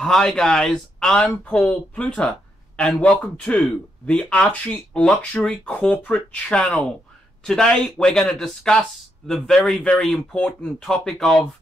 Hi guys, I'm Paul Pluter and welcome to the Archie Luxury Corporate Channel. Today we're going to discuss the very very important topic of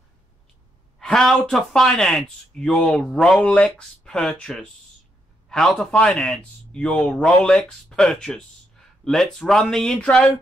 how to finance your Rolex purchase. How to finance your Rolex purchase. Let's run the intro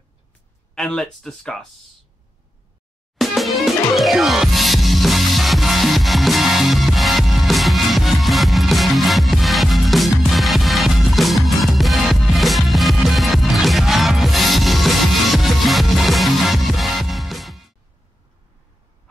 and let's discuss.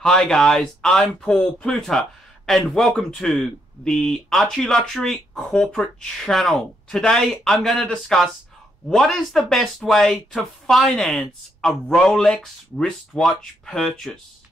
Hi guys, I'm Paul Pluter and welcome to the Archie Luxury Corporate Channel. Today I'm going to discuss what is the best way to finance a Rolex wristwatch purchase.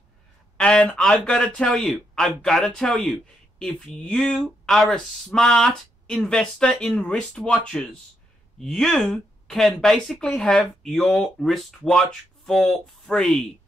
And I've got to tell you, I've got to tell you, if you are a smart investor in wristwatches, you can basically have your wristwatch for free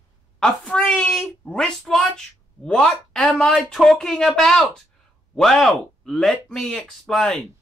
a free wristwatch? What am I talking about? Well, let me explain.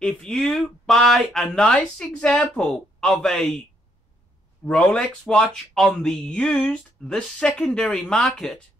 If you buy a nice example of a Rolex watch on the used, the secondary market,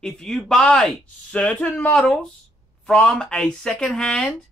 if you buy certain models from a second-hand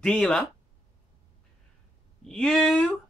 dealer, you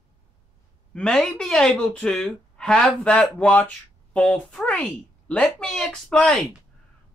may be able to have that watch for free. Let me explain.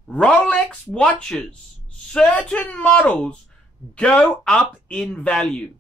Rolex watches, certain models go up in value.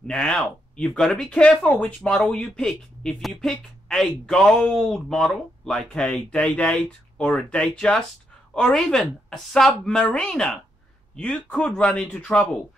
Now, you've got to be careful which model you pick. If you pick a gold model, like a Day-Date or a Datejust, or even a Submariner, you could run into trouble.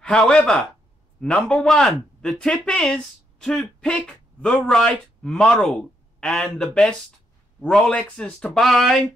However, number one, the tip is to pick the right model and the best Rolexes to buy.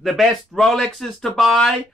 The best Rolexes to buy.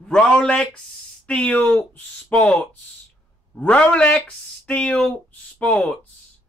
Rolex Steel Sports. Rolex Steel Sports.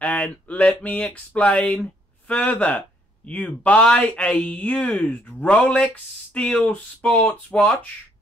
And let me explain further. You buy a used Rolex Steel Sports watch.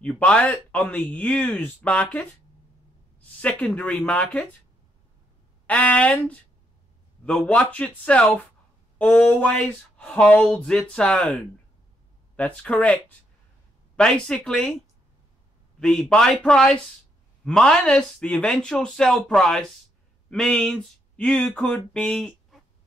You buy it on the used market, secondary market, and the watch itself always holds its own. That's correct. Basically, the buy price minus the eventual sell price means you could be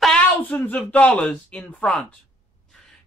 thousands of dollars in front.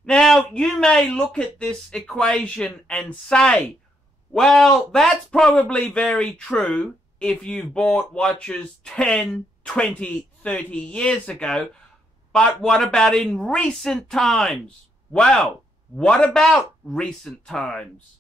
Now, you may look at this equation and say, well, that's probably very true if you bought watches 10, 20, 30 years ago, but what about in recent times? Well, what about recent times?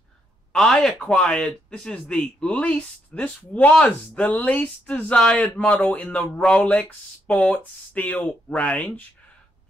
I acquired, this is the least, this was the least desired model in the Rolex Sports Steel range,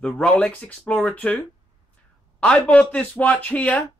the Rolex Explorer 2. I bought this watch here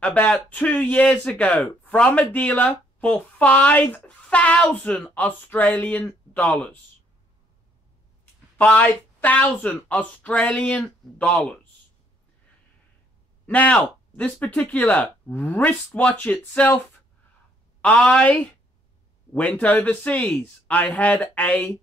about two years ago from a dealer for 5,000 Australian dollars. 5,000 thousand Australian dollars. Now, this particular wristwatch itself, I went overseas. I had a,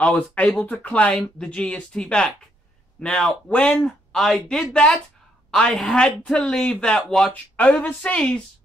I was able to claim the GST back. Now, when I did that, I had to leave that watch overseas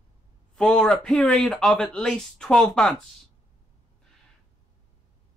for a period of at least 12 months.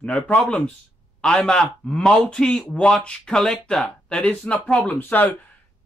No problems. I'm a multi-watch collector. That isn't a problem. So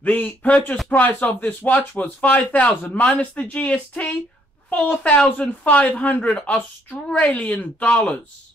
the purchase price of this watch was 5000 minus the GST, 4,500 Australian dollars.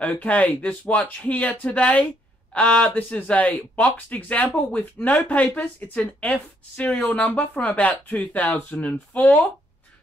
Okay, this watch here today, uh, this is a boxed example with no papers. It's an F serial number from about 2004.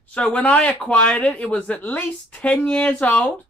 So when I acquired it, it was at least 10 years old.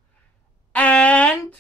And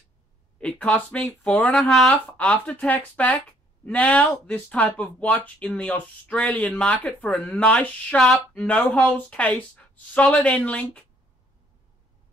it cost me four and a half after tax back. Now, this type of watch in the Australian market for a nice, sharp, no holes case, solid end link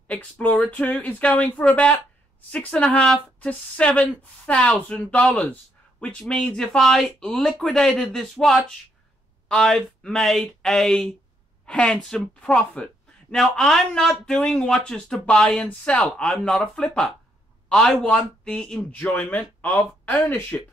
Explorer 2 is going for about six and a half to seven thousand dollars. Which means if I liquidated this watch, I've made a handsome profit. Now, I'm not doing watches to buy and sell. I'm not a flipper. I want the enjoyment of ownership.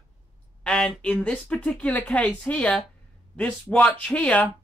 And in this particular case here, this watch here,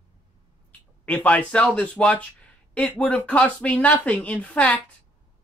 if I sell this watch, it would have cost me nothing. In fact,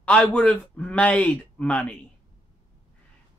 I would have made money.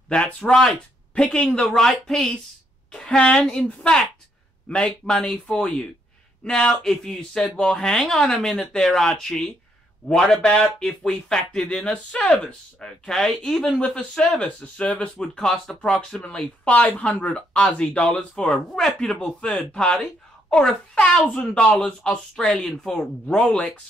That's right. Picking the right piece can, in fact, make money for you. Now, if you said, well, hang on a minute there, Archie, what about if we factored in a service? Okay, even with a service, a service would cost approximately 500 Aussie dollars for a reputable third party or a thousand dollars Australian for Rolex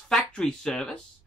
factory service.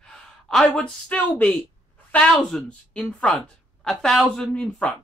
I would still be thousands in front, a thousand in front.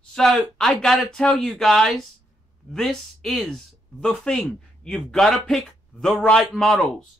So I gotta tell you guys, this is the thing. You've gotta pick the right models.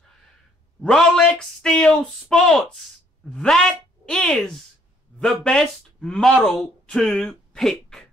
Rolex Steel Sports. That is the best model to pick.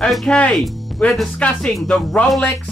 Okay, we're discussing the Rolex,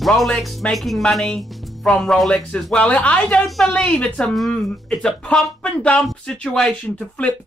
Rolex making money from Rolex as well. I don't believe it's a it's a pump and dump situation to flip.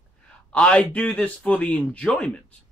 I do this for the enjoyment.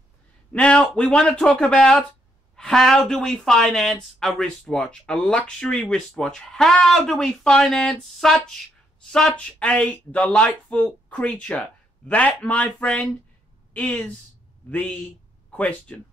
Now, we want to talk about how do we finance a wristwatch, a luxury wristwatch? How do we finance such such a delightful creature? That, my friend, is the question.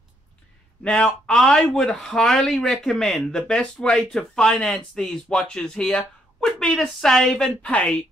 Now, I would highly recommend the best way to finance these watches here would be to save and pay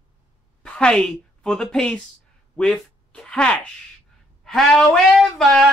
pay for the piece with cash. However,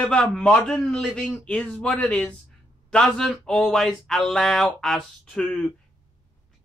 however, modern living is what it is, doesn't always allow us to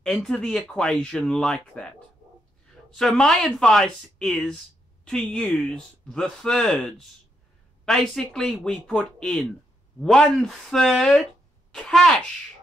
enter the equation like that. So my advice is to use the thirds. Basically, we put in one third cash.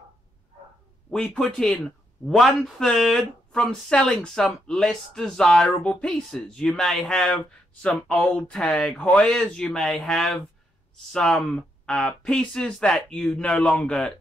We put in one third from selling some less desirable pieces. You may have some old Tag Heuers. You may have some uh, pieces that you no longer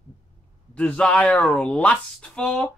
desire or lust for.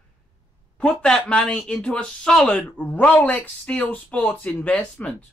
Put that money into a solid Rolex Steel Sports investment.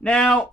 Now,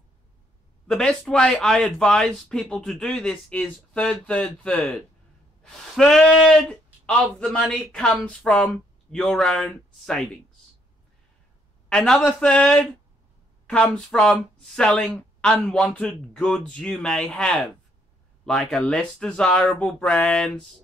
the best way I advise people to do this is third, third, third. Third of the money comes from your own savings. Another third comes from selling unwanted goods you may have, like a less desirable brands.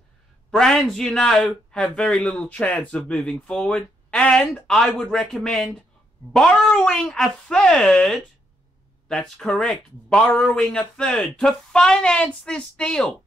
Brands you know have very little chance of moving forward, and I would recommend borrowing a third. That's correct, borrowing a third to finance this deal.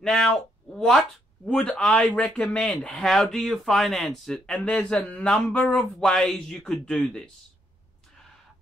Now, what would I recommend? How do you finance it? And there's a number of ways you could do this.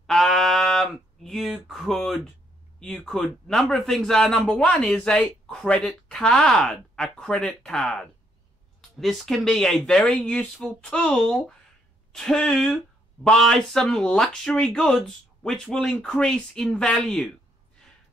Um, you could you could number of things are number one is a credit card a credit card. This can be a very useful tool to buy some luxury goods which will increase in value.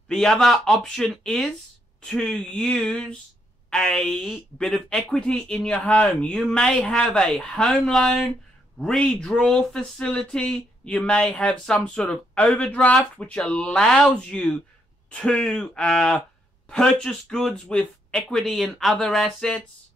The other option is to use a bit of equity in your home. You may have a home loan redraw facility you may have some sort of overdraft which allows you to uh, purchase goods with equity and other assets.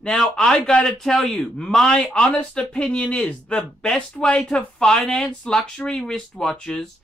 Now, I got to tell you, my honest opinion is the best way to finance luxury wristwatches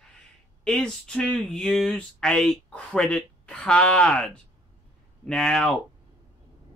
is to use a credit card. Now,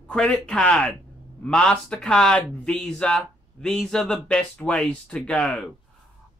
credit card, MasterCard, Visa, these are the best ways to go.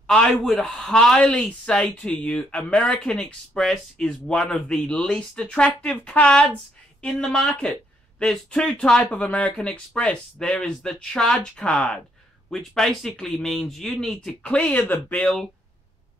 I would highly say to you, American Express is one of the least attractive cards in the market. There's two type of American Express. There is the charge card, which basically means you need to clear the bill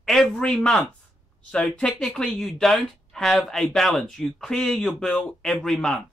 every month. So technically you don't have a balance. You clear your bill every month.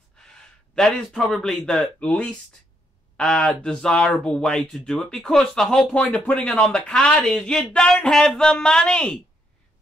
That is probably the least uh, desirable way to do it because the whole point of putting it on the card is you don't have the money.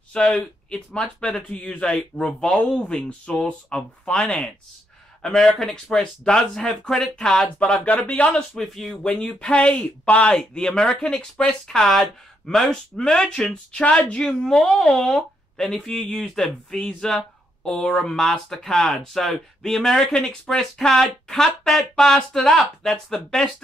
So it's much better to use a revolving source of finance. American Express does have credit cards, but I've got to be honest with you. When you pay by the American Express card, most merchants charge you more than if you used a Visa or a MasterCard. So the American Express card, cut that bastard up. That's the best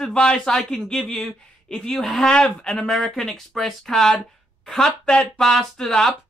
advice I can give you. If you have an American Express card, cut that bastard up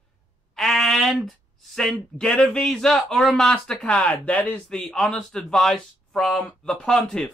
and send get a Visa or a MasterCard. That is the honest advice from the pontiff.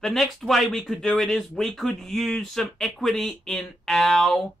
The next way we could do it is we could use some equity in our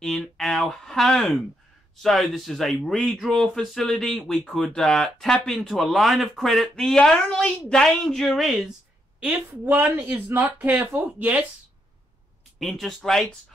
in our home. So this is a redraw facility. We could uh, tap into a line of credit. The only danger is if one is not careful, yes, interest rates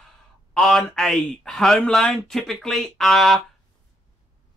on a home loan typically are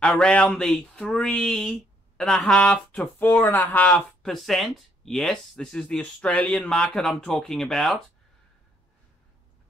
around the three and a half to four and a half percent. Yes, this is the Australian market I'm talking about.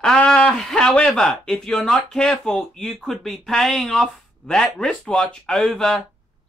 Uh, however, if you're not careful, you could be paying off that wristwatch over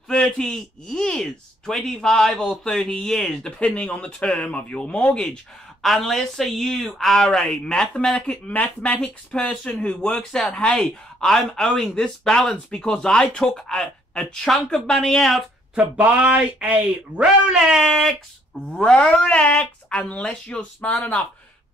30 years, 25 or 30 years, depending on the term of your mortgage. Unless you are a mathematic, mathematics person who works out, hey, I'm owing this balance because I took a, a chunk of money out to buy a Rolex. Rolex, unless you're smart enough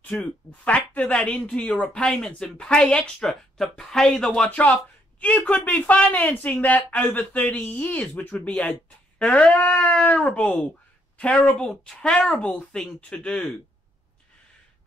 to factor that into your repayments and pay extra to pay the watch off, you could be financing that over 30 years, which would be a terrible, terrible, terrible thing to do.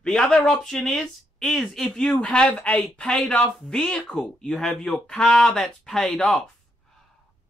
The other option is, is if you have a paid off vehicle, you have your car that's paid off,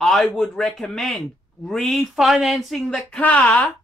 I would recommend refinancing the car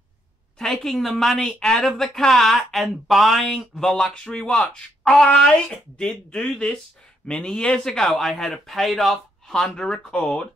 taking the money out of the car and buying the luxury watch. I did do this many years ago. I had a paid off Honda Accord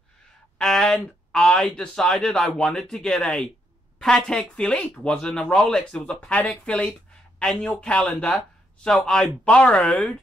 and I decided I wanted to get a Patek Philippe. Wasn't a Rolex, it was a Patek Philippe annual calendar. So I borrowed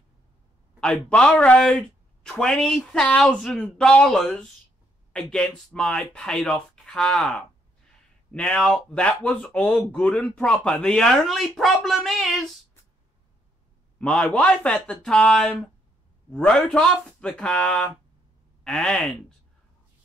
I borrowed $20,000 against my paid off car. Now, that was all good and proper. The only problem is, my wife at the time wrote off the car and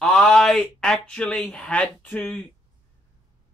I actually had to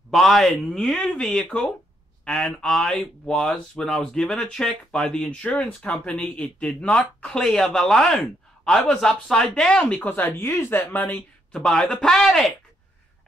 buy a new vehicle and I was, when I was given a check by the insurance company, it did not clear the loan. I was upside down because I'd used that money to buy the Patek.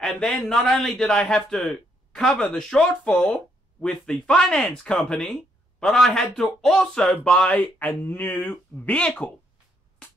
And then not only did I have to cover the shortfall with the finance company, but I had to also buy a new vehicle.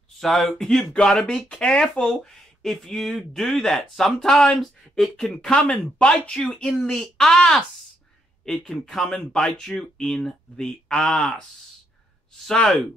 So you've got to be careful if you do that. Sometimes it can come and bite you in the ass. It can come and bite you in the ass. So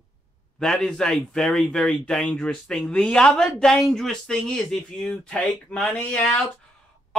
that is a very, very dangerous thing. The other dangerous thing is if you take money out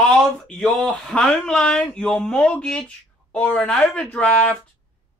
of your home loan, your mortgage, or an overdraft,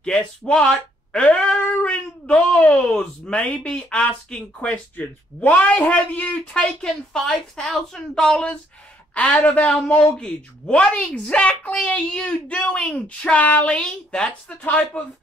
guess what? her indoors may be asking questions. Why have you taken $5,000 out of our mortgage? What exactly are you doing, Charlie? That's the type of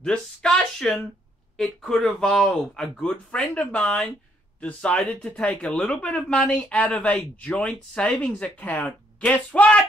discussion it could evolve. A good friend of mine decided to take a little bit of money out of a joint savings account. Guess what?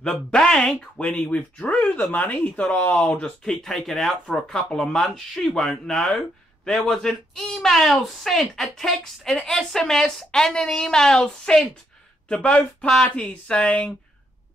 The bank, when he withdrew the money, he thought, oh, I'll just keep taking it out for a couple of months. She won't know. There was an email sent, a text, an SMS, and an email sent to both parties saying,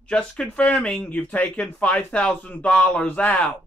just confirming you've taken $5,000 out.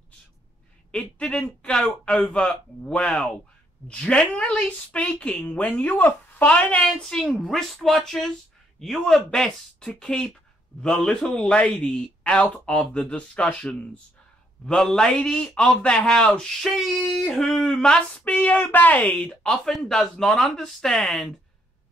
It didn't go over well. Generally speaking, when you are financing wristwatches, you are best to keep the little lady out of the discussions. The lady of the house, she who must be obeyed, often does not understand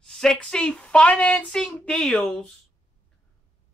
sexy financing deals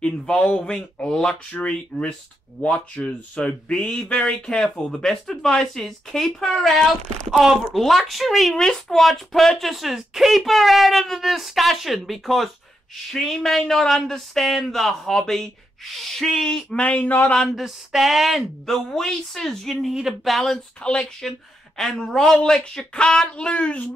involving luxury wrist watches. So be very careful. The best advice is keep her out of luxury wristwatch purchases. Keep her out of the discussion because she may not understand the hobby. She may not understand the Weises. You need a balanced collection. And Rolex, you can't lose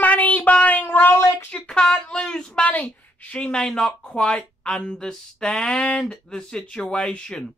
money buying Rolex. You can't lose money. She may not quite understand the situation.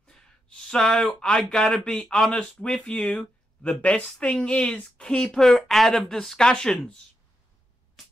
So I gotta be honest with you. The best thing is keep her out of discussions.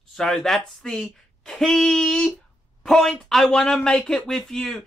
So that's the key point I want to make it with you.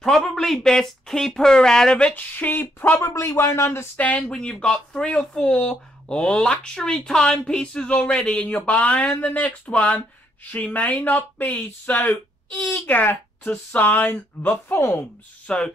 Probably best keep her out of it. She probably won't understand when you've got three or four luxury timepieces already and you're buying the next one. She may not be so eager to sign the forms. So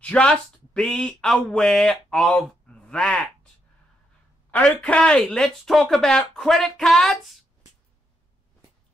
just be aware of that. Okay, let's talk about credit cards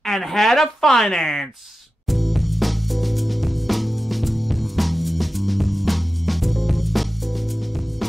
and how to finance.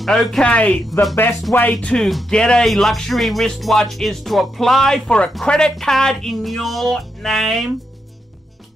Okay, the best way to get a luxury wristwatch is to apply for a credit card in your name.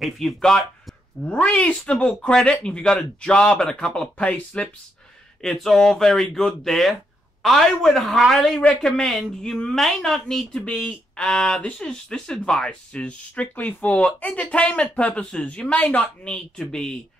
If you've got reasonable credit, and if you've got a job and a couple of pay slips, it's all very good there. I would highly recommend you may not need to be uh, this is this advice is strictly for entertainment purposes. You may not need to be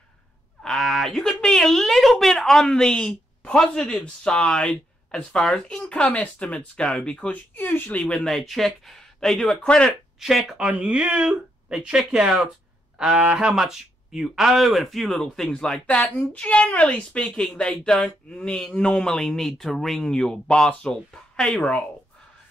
uh, you could be a little bit on the positive side as far as income estimates go because usually when they check they do a credit check on you they check out uh, how much you owe and a few little things like that. And generally speaking, they don't need, normally need to ring your boss or payroll.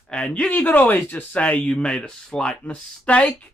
And you, you could always just say you made a slight mistake.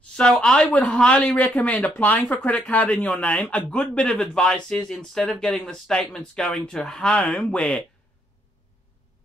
So I would highly recommend applying for a credit card in your name. A good bit of advice is instead of getting the statements going to home where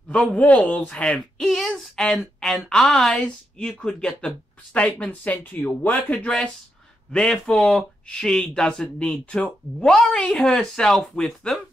the walls have ears and, and eyes, you could get the statement sent to your work address Therefore, she doesn't need to worry herself with them.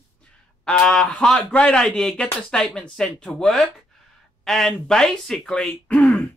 Uh, great idea. Get the statement sent to work. And basically,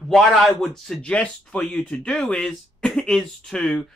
what I would suggest for you to do is, is to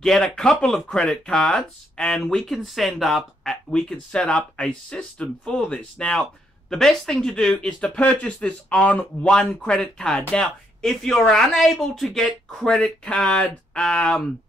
get a couple of credit cards and we can send up, we can set up a system for this. Now, the best thing to do is to purchase this on one credit card. Now, if you're unable to get credit card, um,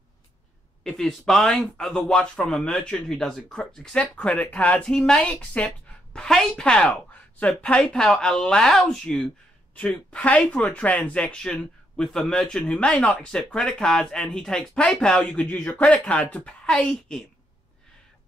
if you're buying the watch from a merchant who doesn't accept credit cards, he may accept PayPal. So PayPal allows you to pay for a transaction with a merchant who may not accept credit cards and he takes PayPal, you could use your credit card to pay him.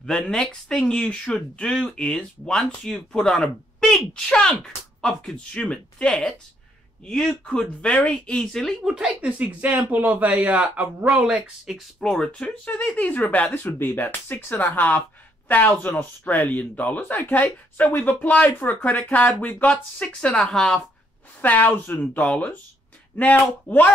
The next thing you should do is once you've put on a big chunk of consumer debt, you could very easily, we'll take this example of a, uh, a Rolex Explorer 2. So these are about, this would be about six and a half thousand Australian dollars. Okay, so we've applied for a credit card. We've got six and a half thousand dollars. Now, what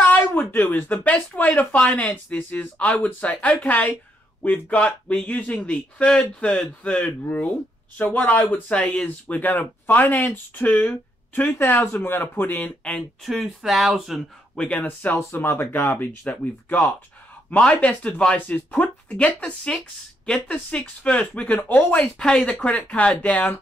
I would do is the best way to finance this is I would say, okay, we've got, we're using the third, third, third rule. So what I would say is we're going to finance two, 2000 we're going to put in and 2000 we're going to sell some other garbage that we've got. My best advice is put get the six, get the six first. We can always pay the credit card down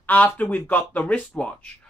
after we've got the wristwatch.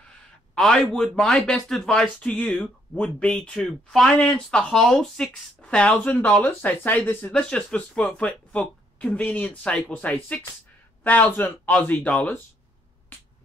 I would my best advice to you would be to finance the whole six thousand dollars. Say say this is let's just for for for, for convenience sake we'll say six thousand Aussie dollars.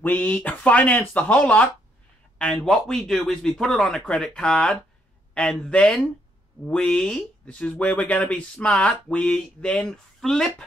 We finance the whole lot and what we do is we put it on a credit card and then we, this is where we're going to be smart, we then flip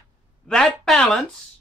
that balance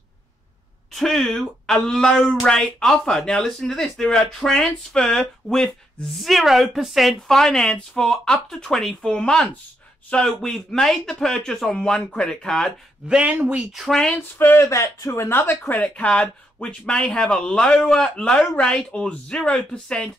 to a low rate offer. Now listen to this. There are transfer with 0% finance for up to 24 months. So we've made the purchase on one credit card, then we transfer that to another credit card which may have a lower low rate or 0%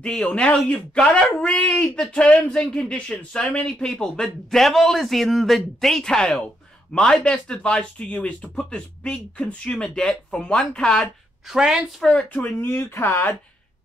deal. Now you've got to read the terms and conditions. So many people, the devil is in the detail. My best advice to you is to put this big consumer debt from one card, transfer it to a new card.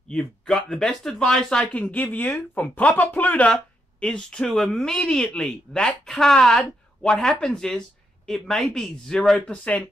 You've got the best advice I can give you from Papa Pluta is to immediately, that card, what happens is it may be 0%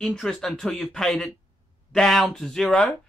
interest until you've paid it down to zero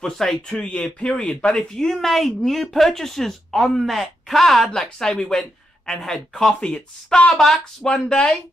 for say two year period. But if you made new purchases on that card, like say we went and had coffee at Starbucks one day,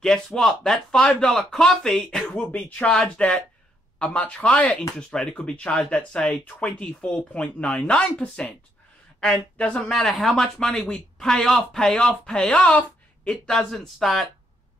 guess what? That $5 coffee will be charged at a much higher interest rate. It could be charged at say 24.99%. And doesn't matter how much money we pay off, pay off, pay off, it doesn't start,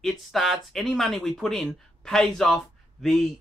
it starts, any money we put in pays off the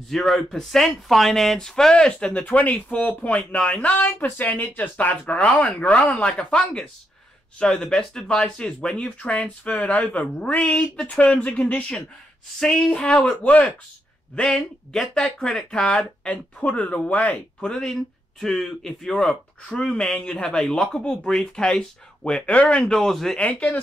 0% finance first and the 24.99% it just starts growing, growing like a fungus. So the best advice is when you've transferred over, read the terms and condition, see how it works. Then get that credit card and put it away. Put it in to, if you're a true man, you'd have a lockable briefcase where her indoors ain't going to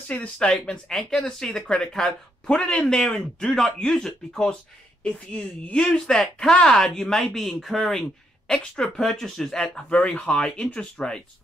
see the statements, ain't going to see the credit card. Put it in there and do not use it because if you use that card, you may be incurring extra purchases at very high interest rates.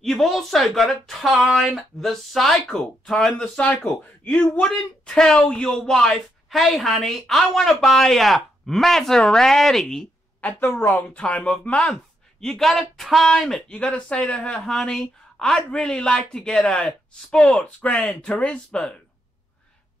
You've also got to time the cycle. Time the cycle. You wouldn't tell your wife, hey, honey, I want to buy a Maserati at the wrong time of month. You got to time it. You got to say to her, honey, I'd really like to get a sports Gran Turismo.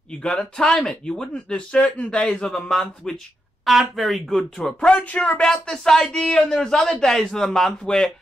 You got to time it. You wouldn't, there's certain days of the month which aren't very good to approach her about this idea, and there's other days of the month where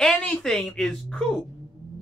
anything is cool.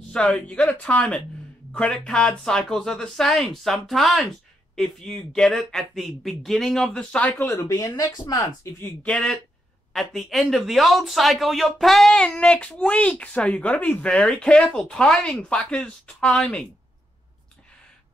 So you got to time it. Credit card cycles are the same. Sometimes if you get it at the beginning of the cycle, it'll be in next month. If you get it at the end of the old cycle, you're paying next week. So you've got to be very careful. Timing, fuckers, timing.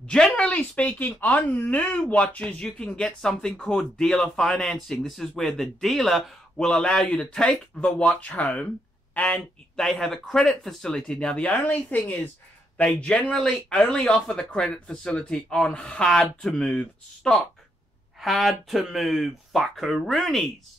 Generally speaking, on new watches, you can get something called dealer financing. This is where the dealer will allow you to take the watch home and they have a credit facility. Now, the only thing is they generally only offer the credit facility on hard to move stock. Hard to move fuckaroonies.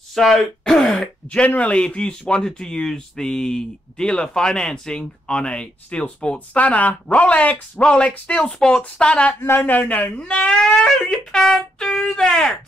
So generally, if you wanted to use the dealer financing on a Steel Sports Stunner, Rolex, Rolex Steel Sports Stunner, no, no, no, no, you can't do that.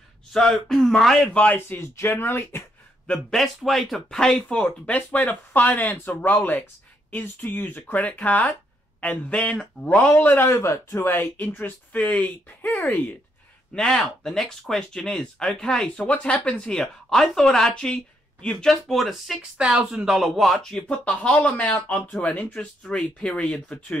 So my advice is generally the best way to pay for it, the best way to finance a Rolex is to use a credit card and then roll it over to a interest-free period. Now, the next question is, okay, so what happens here? I thought, Archie, you've just bought a $6,000 watch. You put the whole amount onto an interest-free period for two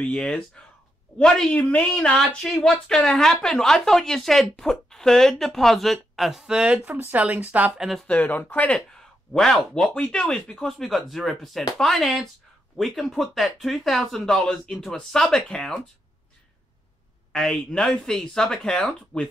years. What do you mean, Archie? What's going to happen? I thought you said put third deposit, a third from selling stuff, and a third on credit. Well, what we do is because we've got 0% finance, we can put that $2,000 into a sub account, a no fee sub account with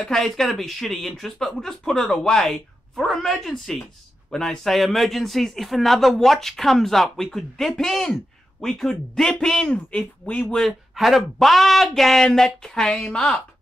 okay, it's going to be shitty interest, but we'll just put it away for emergencies. When I say emergencies, if another watch comes up, we could dip in. We could dip in if we were had a bargain that came up.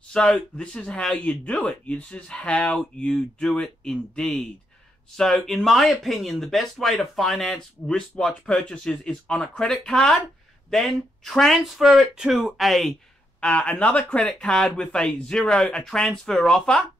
So this is how you do it. This is how you do it indeed. So in my opinion, the best way to finance wristwatch purchases is on a credit card, then transfer it to a uh, another credit card with a zero, a transfer offer.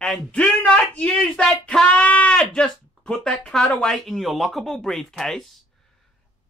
And do not use that card. Just put that card away in your lockable briefcase.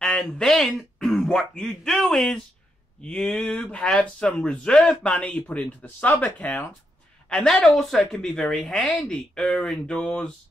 And then what you do is you have some reserve money you put into the sub account. And that also can be very handy. her indoors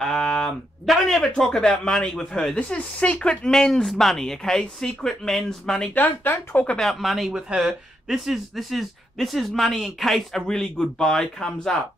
um, don't ever talk about money with her. This is secret men's money, okay? Secret men's money. Don't don't talk about money with her. This is this is this is money in case a really good buy comes up.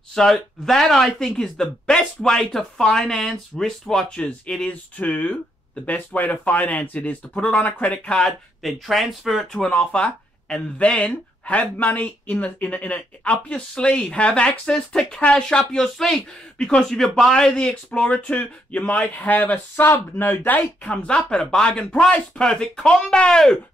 So that I think is the best way to finance wristwatches. It is to the best way to finance it is to put it on a credit card, then transfer it to an offer, and then have money in the in a, in a, up your sleeve, have access to cash up your sleeve. Because if you buy the Explorer 2, you might have a sub no date comes up at a bargain price. Perfect combo,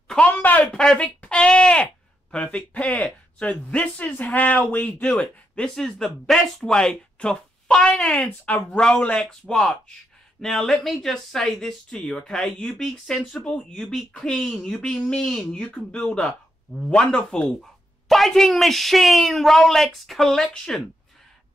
combo, perfect pair, perfect pair. So this is how we do it. This is the best way to finance a Rolex watch. Now, let me just say this to you, okay? You be sensible, you be clean, you be mean, you can build a wonderful fighting machine Rolex collection.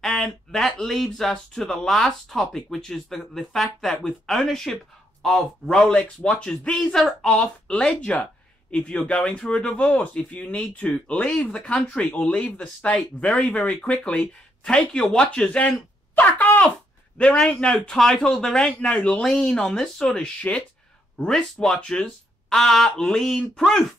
And that leaves us to the last topic, which is the, the fact that with ownership of Rolex watches, these are off ledger. If you're going through a divorce, if you need to leave the country or leave the state very, very quickly, take your watches and fuck off! There ain't no title, there ain't no lien on this sort of shit. Wristwatches are lien proof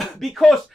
because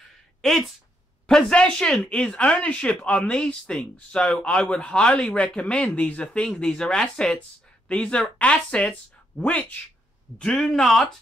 it's possession is ownership on these things. So I would highly recommend these are things, these are assets, these are assets which do not,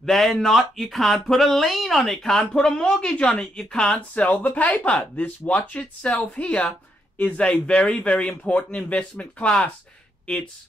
they're not, you can't put a lien on it, can't put a mortgage on it, you can't sell the paper. This watch itself here is a very, very important investment class. It's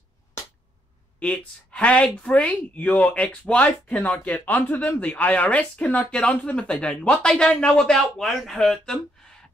it's hag free. Your ex-wife cannot get onto them. The IRS cannot get onto them if they don't. What they don't know about won't hurt them.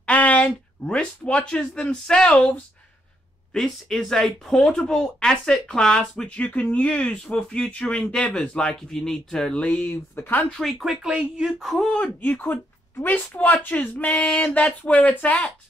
And wristwatches themselves, this is a portable asset class which you can use for future endeavors. Like if you need to leave the country quickly, you could. You could. Wristwatches, man, that's where it's at.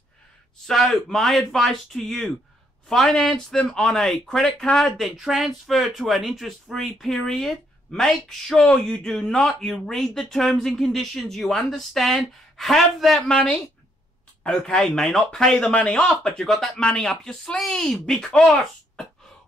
So my advice to you, finance them on a credit card, then transfer to an interest-free period. Make sure you do not, you read the terms and conditions, you understand, have that money. Okay, may not pay the money off, but you got that money up your sleeve because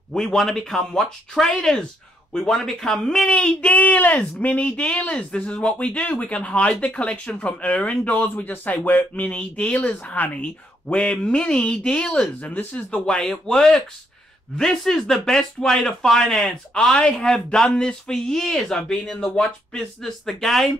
we want to become watch traders. We want to become mini dealers, mini dealers. This is what we do. We can hide the collection from her indoors. We just say, we're mini dealers, honey. We're mini dealers, and this is the way it works. This is the best way to finance. I have done this for years. I've been in the watch business, the game.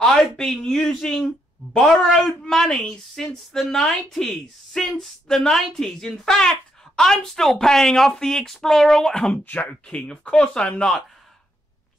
I've been using borrowed money since the 90s. Since the 90s. In fact, I'm still paying off the Explorer. I'm joking. Of course I'm not.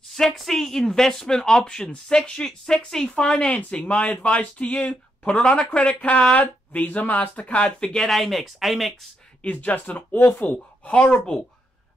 Sexy investment options, sexy, sexy financing. My advice to you, put it on a credit card, Visa, MasterCard, forget Amex. Amex is just an awful, horrible,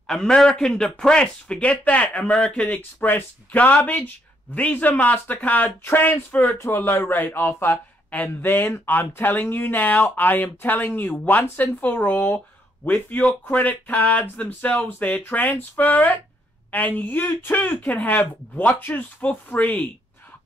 American Depress, forget that. American Express garbage. Visa, MasterCard, transfer it to a low rate offer. And then I'm telling you now, I am telling you once and for all, with your credit cards themselves there, transfer it, and you too can have watches for free.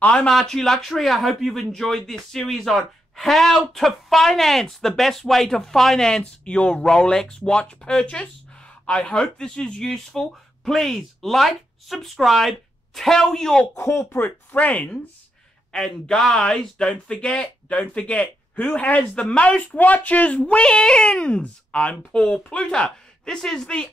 I'm Archie Luxury. I hope you've enjoyed this series on how to finance, the best way to finance your Rolex watch purchase. I hope this is useful. Please like, subscribe, tell your corporate friends. And guys, don't forget, don't forget, who has the most watches wins! I'm Paul Pluter. This is the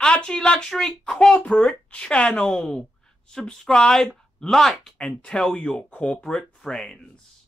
Archie Luxury Corporate Channel. Subscribe, like, and tell your corporate friends.